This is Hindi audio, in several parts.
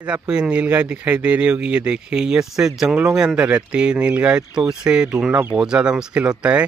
आपको ये नीलगाय दिखाई दे रही होगी, ये देखिए, ये से जंगलों के अंदर रहती है नीलगाय तो इसे ढूंढना बहुत ज़्यादा मुश्किल होता है।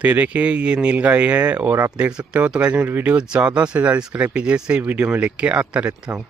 तो ये देखिए, ये नीलगाय है और आप देख सकते हो। तो गाइज़ मेरी वीडियो को ज़्यादा से ज़्यादा सब्सक्राइब कीजिए, इसे वीडियो में लिख के आता रहता हूँ।